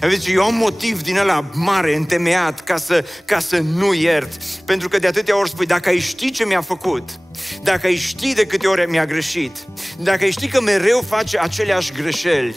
Aveți, eu am motiv din ăla mare, întemeiat, ca să, ca să nu iert. Pentru că de atâtea ori spui, dacă ai ști ce mi-a făcut, dacă ai ști de câte ori mi-a greșit, dacă ai ști că mereu face aceleași greșeli.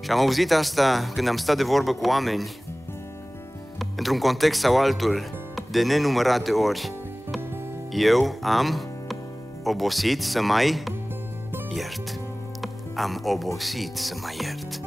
Și am auzit asta când am stat de vorbă cu oameni, într-un context sau altul, de nenumărate ori. Eu am obosit să mai iert. Am obosit să mai iert.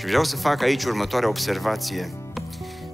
Și vreau să fac aici următoarea observație.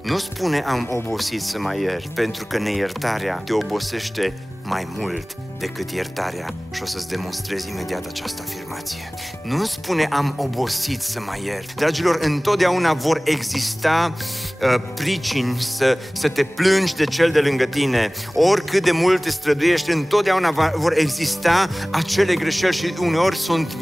Nu spune am obosit să mai iert, pentru că neiertarea te obosește mai mult decât iertarea și o să-ți demonstrez imediat această afirmație. Nu spune am obosit să mai iert. Dragilor, întotdeauna vor exista uh, pricini să, să te plângi de cel de lângă tine. Oricât de mult te străduiești, întotdeauna va, vor exista acele greșeli și uneori sunt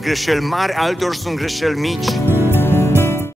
greșeli mari, alteori sunt greșeli mici.